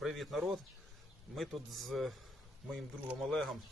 Привіт, народ. Ми тут з моїм другом Олегом.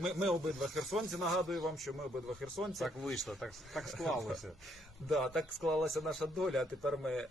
Ми, ми обидва херсонці. Нагадую вам, що ми обидва херсонці. Так вийшло, так, так склалося. Да, так склалася наша доля. А тепер ми е,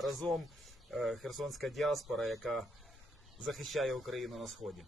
разом е, херсонська діаспора, яка захищає Україну на сході.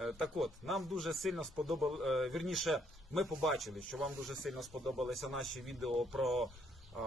Е, так от, нам дуже сильно сподобали, е, вірніше, ми побачили, що вам дуже сильно сподобалися наші відео про е,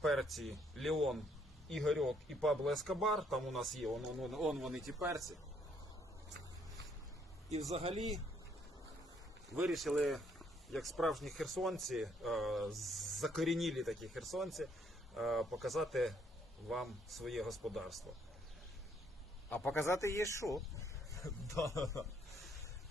перці Леон, Ігорьок і Пабло Ескобар. Там у нас є он, он, он, он вони ті перці. І взагалі вирішили, як справжні херсонці, е, закорінілі такі херсонці, е, показати вам своє господарство. А показати є що?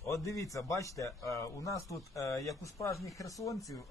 От дивіться, бачите, е, у нас тут, як у справжніх херсонців,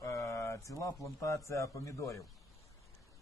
ціла плантація помідорів.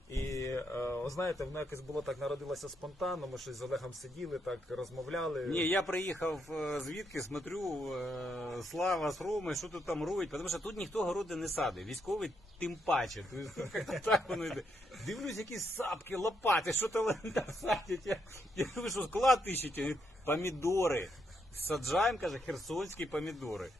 І е, ви знаєте, воно якось було так народилося спонтанно. Ми щось з Олегом сиділи, так розмовляли. Ні, я приїхав е, звідки, смотрю, е, Слава з Роми, що тут там робить, тому що тут ніхто городи не садить, військовий тим паче. Тобто, так воно йде. Дивлюсь, якісь сапки, лопати, що то садять. Я, я ви що, склад ищете? Помідори. Саджаємо, каже, херсонські помідори.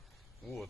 От.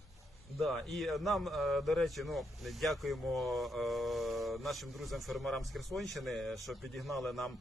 Да, і нам, е, до речі, ну дякуємо е, нашим друзям-фермерам з Херсонщини, що підігнали нам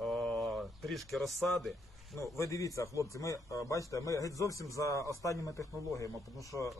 е, трішки розсади. Ну, ви дивіться, хлопці, ми бачите, ми геть зовсім за останніми технологіями, тому що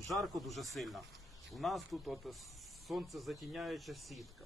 жарко дуже сильно. У нас тут от сонцезатіняюча сітка.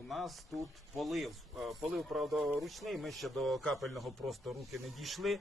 У нас тут полив. Полив, правда, ручний. Ми ще до капельного просто руки не дійшли.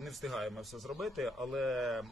Не встигаємо все зробити, але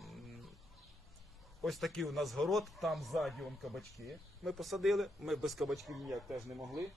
ось такий у нас город. Там ззаді он кабачки. Ми посадили. Ми без кабачків ніяк теж не могли.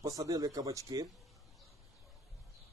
Посадили кабачки.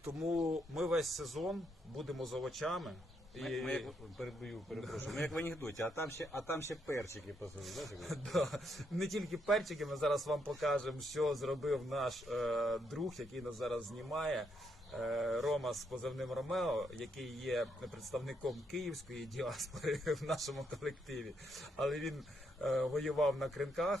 Тому ми весь сезон будемо з овочами. Ми, ми як, перебою, перепрошую, ми як в анекдоті, а там ще, а там ще перчики посадили. знаєш. Да. Не тільки перчики, ми зараз вам покажемо, що зробив наш е, друг, який нас зараз знімає. Е, Рома з позивним Ромео, який є представником київської діаспори в нашому колективі. Але він е, воював на кринках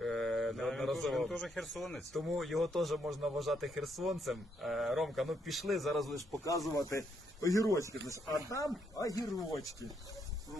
е, неодноразово. Він теж херсонець. Тому його теж можна вважати херсонцем. Ромка, ну пішли зараз лиш показувати огірочки. А там огірочки.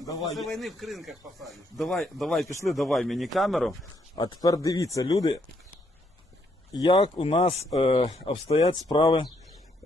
Давай. Після війни в кринках посадять. Давай, давай, пішли, давай мені камеру. А тепер дивіться, люди, як у нас е, обстоять справи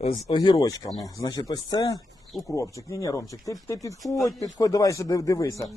з огірочками. Значить, ось це укропчик. Ні, ні, Ромчик, ти, ти підходь, підходь, давай ще дивися.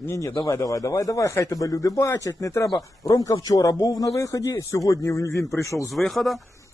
Ні, ні, давай, давай, давай, давай, хай тебе люди бачать, не треба. Ромка вчора був на виході, сьогодні він, прийшов з виходу.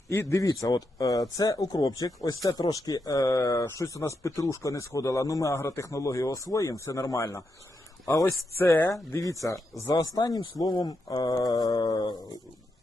І дивіться, от е, це укропчик, ось це трошки е, щось у нас петрушка не сходила, ну ми агротехнологію освоїмо, все нормально. А ось це, дивіться, за останнім словом е,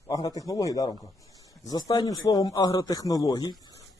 агротехнологій, да, Ромко? За останнім словом агротехнологій,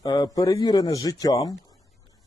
е, перевірене життям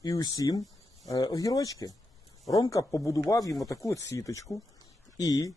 і усім е, огірочки. Ромка побудував йому таку от сіточку. І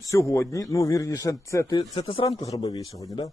сьогодні, ну вірніше, це ти, це ти зранку зробив її сьогодні, так? Да?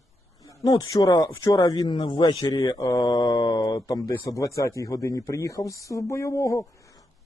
Ну от вчора, вчора він ввечері е, там десь о 20-й годині приїхав з бойового,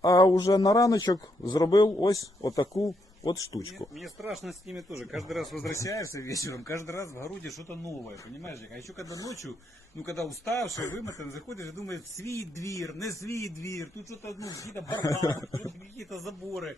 а вже на раночок зробив ось отаку от штучку. Мне, мне страшно с ними тоже. Каждый раз возвращаешься вечером, каждый раз в огороде что-то новое, понимаешь? А еще когда ночью, ну когда уставший, вымотан, заходишь и думаешь, свій двір, не свій двір, тут что-то, ну, какие-то бардак, тут какие-то заборы. Е,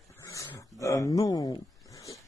Да. Ну,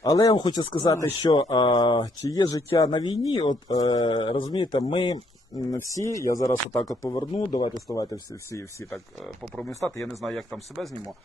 але я вам хочу сказати, що а, чи є життя на війні, от е, розумієте, ми м, всі, я зараз отак от поверну, давайте ставайте всі, всі, всі так е, попробуємо стати, я не знаю, як там себе зніму.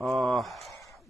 А,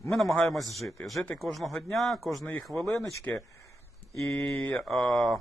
ми намагаємось жити. Жити кожного дня, кожної хвилиночки. І а,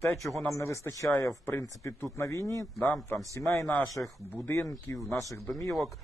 те, чого нам не вистачає, в принципі, тут на війні, да, там сімей наших, будинків, наших домівок,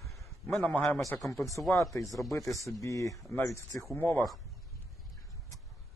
ми намагаємося компенсувати і зробити собі навіть в цих умовах,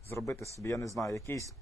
зробити собі, я не знаю, якийсь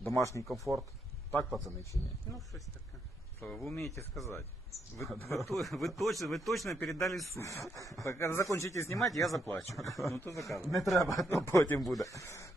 домашній комфорт. Так, пацани, чи ні? Ну, что такое. Что, вы умеете сказать. Вы, вы то- вы точно, вы точно передали суть. Когда закончите снимать, я заплачу. Ну, то заказывай. Не треба, то потім буде.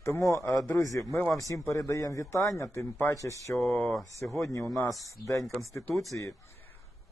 Тому, е, друзі, ми вам всім передаємо вітання, тим паче, що сьогодні у нас День Конституції.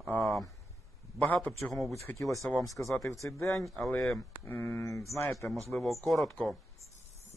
А, Багато б чого, мабуть, хотілося вам сказати в цей день, але м, знаєте, можливо, коротко.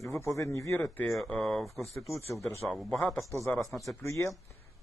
Ви повинні вірити е, в Конституцію, в державу. Багато хто зараз на це плює.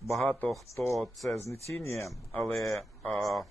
багато хто це знецінює, але а,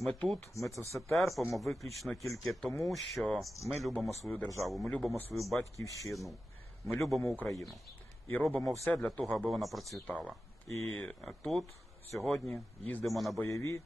ми тут, ми це все терпимо виключно тільки тому, що ми любимо свою державу, ми любимо свою батьківщину, ми любимо Україну і робимо все для того, аби вона процвітала. І тут сьогодні їздимо на бойові,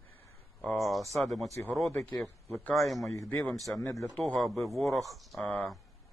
а, садимо ці городики, плекаємо їх, дивимося не для того, аби ворог. а,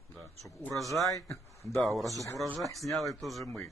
Да. Щоб урожай, Да, урожай. щоб урожай зняли теж ми.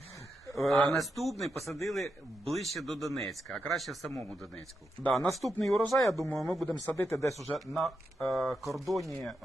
Е, А наступний посадили ближче до Донецька, а краще в самому Донецьку. Да, наступний урожай, я думаю, ми будемо садити десь уже на е, кордоні. Е,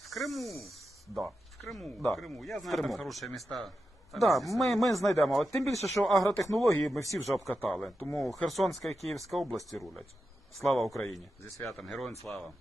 В Криму. Да. В Криму, Да. в Криму. Я знаю В Криму. там хороші міста. Там Да, всі ми, ми знайдемо. От Тим більше, що агротехнології ми всі вже обкатали. Тому Херсонська і Київська області рулять. Слава Україні! Зі святом, героям слава.